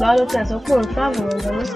tọ́pẹ́ ìgbà wo ló ti sọ pé òun travel ọ̀gá náà.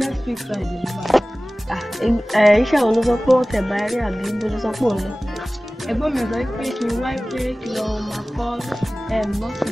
next week friday ló máa. Iṣẹ́ wo ló sọ pé ó tẹ̀ bá rí àbí bó ló sọ pé òun lọ. ẹ̀gbọ́n mi sọ pé kí n wá pé kí lọ máa kọ́ nọ́ọ̀sì.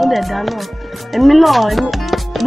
ó dẹ̀ dá náà èmi náà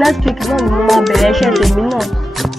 next week náà ni mo máa bẹ̀rẹ̀ iṣẹ́ tèmi náà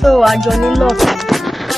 so àjọ ní nọ́ọ̀sì.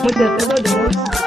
mo tẹ̀ fẹ́ lọ́dọ̀ nọ́ọ̀sì.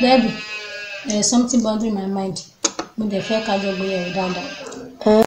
Debbie, there is something bothering my mind. Mo dẹ̀ fẹ́ ká jọ gbéyẹ̀wò dáadáa.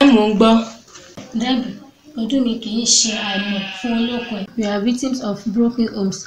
ẹ mò ń gbọ́. Debbie, ojú mi kì í ṣe àìmọ̀ fún olóko ẹ̀. We are victims of broken homes.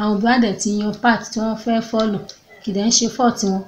Àwọn òbí àdẹ̀ ti yan path tí wọ́n fẹ́ follow kì dẹ̀ ń ṣe fault wọn.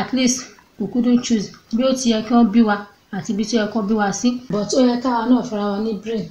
At least we couldn't choose bí ó ti yẹ kí wọ́n bí wa àti ibi tí ó yẹ kí wọ́n bí wa sí. But ó yẹ káwa náà fúnra wa ní brain.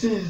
Hmm.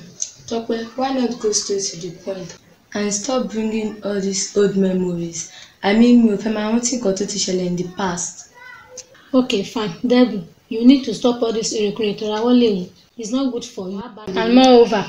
Tọ́pẹ́, why not go straight to the point and stop bringing all these old memories? I mean, mi ò fẹ́ máa rántí nǹkan tó ti ṣẹlẹ̀ in the past. Okay, fine. Debbie, you need to stop all this ìrìnkúrìn tó ra wọlé yìí. It's not good for you. And moreover,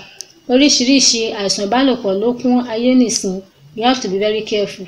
oríṣiríṣi àìsàn ìbálòpọ̀ ló kún ayé nìsín. You have to be very careful.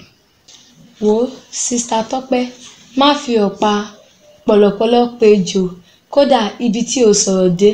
Wo sista Tọ́pẹ́, má fi ọ̀pá pọ̀lọ̀pọ̀lọ̀ pé jò kódà ibi tí o sọ̀rọ̀ dé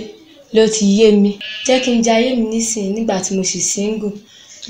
ló ti yé mi. Jẹ́ kí n jayé mi nísìnyí nígbà tí mo sì single.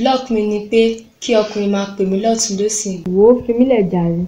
Luck mi ni pé kí ọkùnrin máa pè mí lọ́tùn lósì. Wo fi mí lẹ̀ jàre.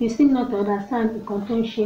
You still not understand nǹkan tó ń ṣe.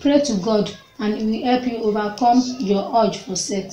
Pray to God and he will help you overcome your urge for sex.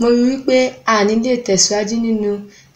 mo rí i pé a ní lè tẹ̀síwájú nínú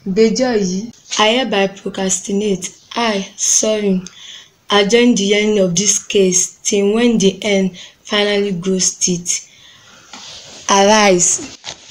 ìgbẹ́jọ́ yìí. I hereby procrastinate. I, sorry, adjourn the hearing of this case till when the end finally grows teeth. Arise.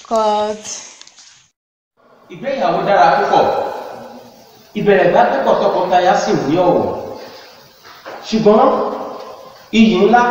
Court. Ìgbéyàwó dára púpọ̀. Ìbẹ̀rẹ̀ gbá púpọ̀ tọkọtaya sì ní ọ̀wọ̀. Ṣùgbọ́n iyì ńlá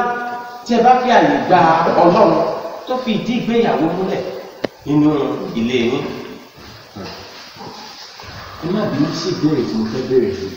tí ẹ bá fi àyè gba ọlọ́run tó fi ìdí ìgbéyàwó múlẹ̀ nínú ilé yín. Ẹ má bínú sí ìbéèrè tí mo fẹ́ béèrè yìí.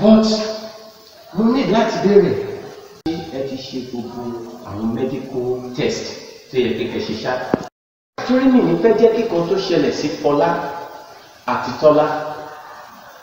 But mo ní láti béèrè. Ẹ ti ṣe gbogbo àwọn medical test tó yẹ kékeré ṣe ṣáà torí mi ní fẹ́ jẹ́ kíkan tó ṣẹlẹ̀ sí Fọlá àti Tọ́lá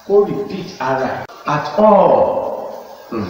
kó repeat ara ẹ̀ at all. Hmm.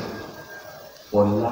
Fọlá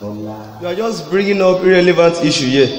Tọ́lá. You are just bringing up irrelevant issue here.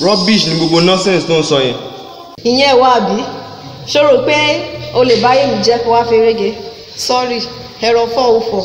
Rubbish ni gbogbo nonsense tó ń sọ yẹn. ìyẹn wà bí ṣòro pé o lè báyé mi jẹ́ kó wá ferege sọ́rí ẹ̀rọ fọ́ ò fọ́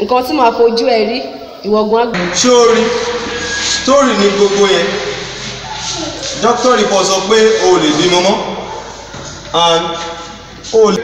nǹkan tí màá fojú ẹ rí ìwọ̀gbọ́n àgbà. Sórí story ni gbogbo yẹn. Doctor report sọ pé o lè bímọ mọ́ and o lè.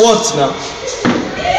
What now?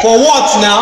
For what now?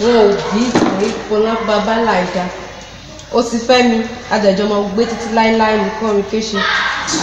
wọn ò bí ìtàwé fọlápá bálà ìdá ó ti fẹ́ mi adẹ̀jọ́ máa gbé títí láéláé nìkan rí kéṣe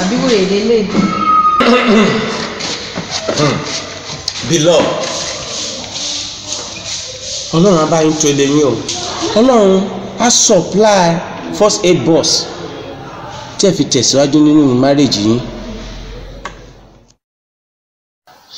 àbí wòye èdè léèdè. beloved ọlọ́run á bá yín tó ilé yín o ọlọ́run á supply first aid box tí ẹ fi tẹ̀síwájú nínú marriage yín.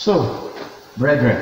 So, brethren,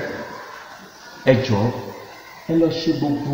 ẹ jọ̀ọ́ ẹ lọ ṣe gbogbo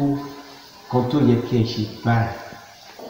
kan tó yẹ kí ẹ ṣe báyìí.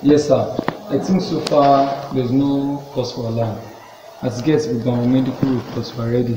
Yes, sir. I think so far there's no cause for alarm. As get with our medical reports already.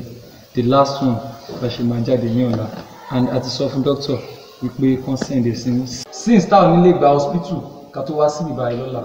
The last one, Bashima jáde ní ọ̀la. And a ti sọ fún doctor wípé send ẹ̀ sí. Since táwọn nílé gba hospital ká tó wá síbi báyìí lọ́la.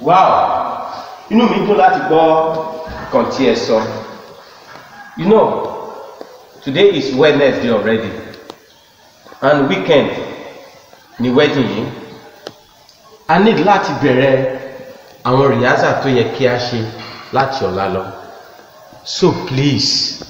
Wow! Inú mi dùn láti gbọ́ kan tí ẹ sọ. You know, today is Wednesday already and weekend ni wedding yìí. A need láti bẹ̀rẹ̀ àwọn rìhásà tó yẹ kí a ṣe láti ọ̀la lọ. So please,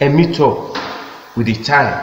ẹ meet up with the time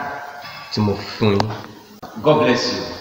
tí mo fún yín. God bless you.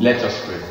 Let us pray.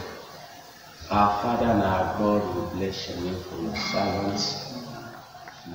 Our Father and our God, we bless your name for your servants.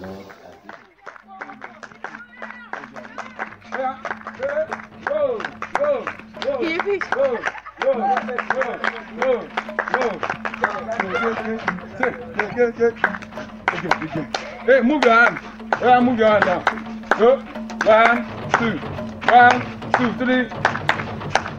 Lord, give Hey, move your hand. Yeah, move your hand now. Go. One, two. One, two, three.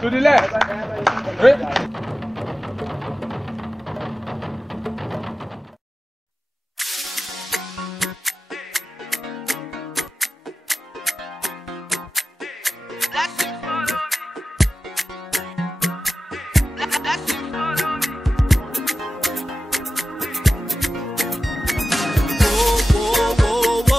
To the left. Rip.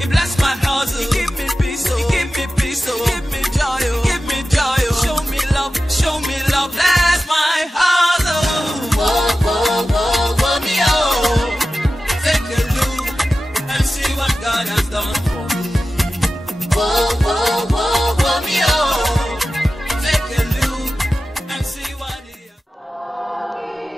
He bless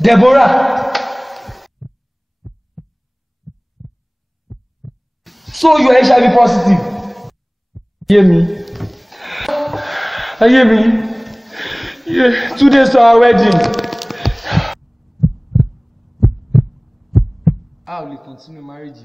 Deborah. So you are HIV positive. Ayé mi. Ayé mi. Yeah, two days to our wedding. A ò lè continue marriage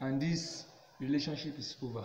and this relationship is over.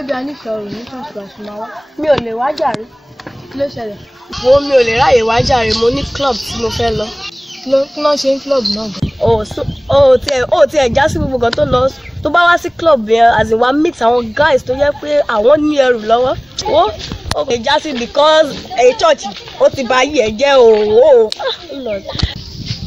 Débi anífẹ̀ẹ́ òrùn ní ṣọ́ọ̀ṣì àti máa wá mi ò lè wá jàre. Kí ló ṣẹlẹ̀? Wo mi ò lè ráyè wá jàre. Mo ní club tí mo fẹ́ lọ. ló kí ló ń ṣe ní club náà? Gan. o o tiẹ̀ o tiẹ̀ já sí gbogbo kan tó lọ. Tó bá wá sí club yẹn in wá meet àwọn guys tó jẹ́ pé àwọn ní ẹrù lọ́wọ́. O kò já sí because ẹ̀yìn church ó ti bà ayé ẹ̀ jẹ́ o.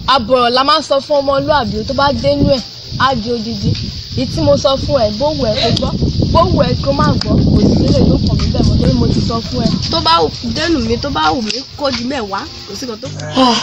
Ah, àbọ̀rọ̀ la máa ń sọ fún ọmọlúàbí tó bá dénú ẹ̀ á di odidi. Èyí tí mo sọ fún ẹ bówù ẹ kó gbọ́ bówù ẹ kó má gbọ́ kò sí sílẹ̀ tó kàn mí bẹ́ẹ̀ mọ́ torí mo ti sọ fún ẹ. tó bá dénú mi tó bá wù mí kó di mẹ́wàá kò sí kan tó. Ah,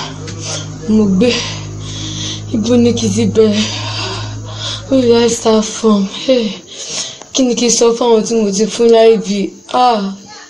mo gbé. Ibo ni kì í ti bẹ̀rẹ̀? Will I start from? Hey, kí ni kí n sọ fáwọn tí mo ti fún láì bí? Ah,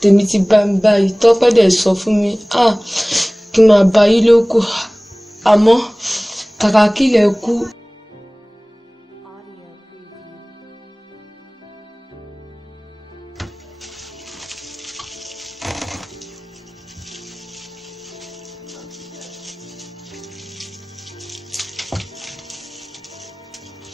tèmi ti bá mi báyìí tọ́pẹ́ dẹ̀ sọ fún mi. Ah, kí n máa bá yí lóko àmọ́ kàkà kílẹ̀ kú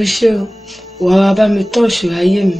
o ṣé o wàá wá bá mi tọ́ ìṣòro ayé mi.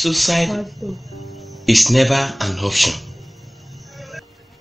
Suicide is never an option.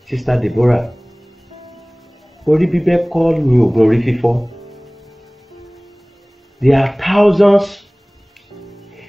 Sister Deborah, orí bíbẹ́ kọ́ ni oògùn orí fífọ́. There are thousands,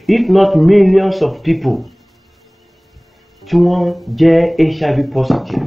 if not millions of people tí wọ́n jẹ́ HIV positive.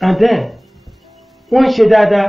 And then, wọ́n ń ṣe dáadáa.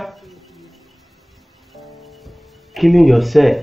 Killing yourself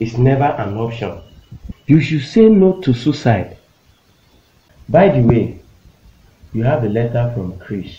is never an option. You should say no to suicide. By the way, you have a letter from Chris.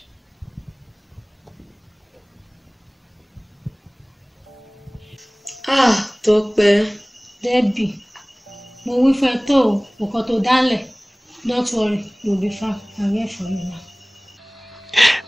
Ah Tọ́pẹ́ Debbie mo wí fún ẹ tó o nǹkan tó dálẹ̀. Don't worry you'll be fine. I'm here for you now.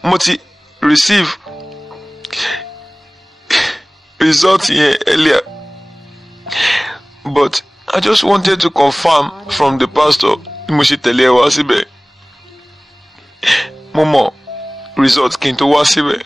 mo ti receive result yẹn earlier but I just wanted to confirm from the pastor bí mo ṣe tẹ̀lé ẹ wá síbẹ̀. Mo mọ̀ result kí n tó wá síbẹ̀.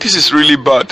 This is really bad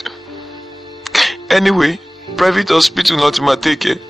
anyway private hospital náà ti máa take care.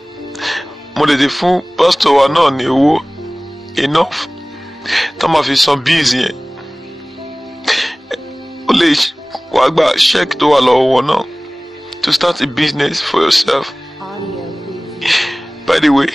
Mo lè dé fún pastor wa náà ní owó enough tá máa fi san bills yẹn. Ó lè wàá gba check tó wà lọ́wọ́ wọn náà to start a business for yourself. By the way,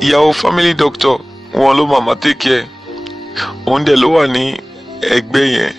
ìyàwó family doctor wọn ló máa máa take care. Òun dẹ̀ ló wà ní ẹgbẹ́ yẹn